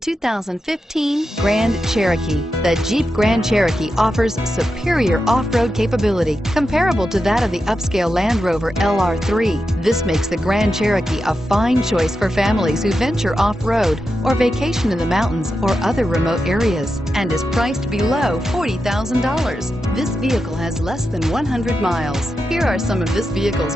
2015 Grand Cherokee. The Jeep Grand Cherokee offers superior off-road capability comparable to that of the upscale Land Rover LR3. This makes the Grand Cherokee a fine choice for families who venture off-road or vacation in the mountains or other remote areas and is priced below $40,000. This vehicle has less than 100 miles. Here are some of this vehicle's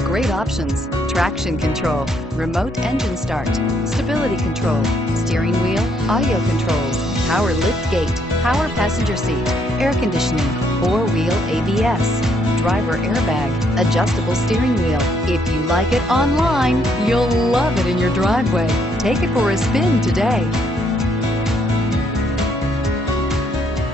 great options. Traction control, remote engine start, stability control, steering wheel, audio controls, power lift gate, power passenger seat, air conditioning, four-wheel ABS, driver airbag, adjustable steering wheel. If you like it online, you'll love it in your driveway. Take it for a spin today.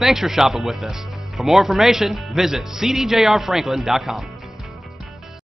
Thanks for shopping with us. For more information, visit cdjrfranklin.com.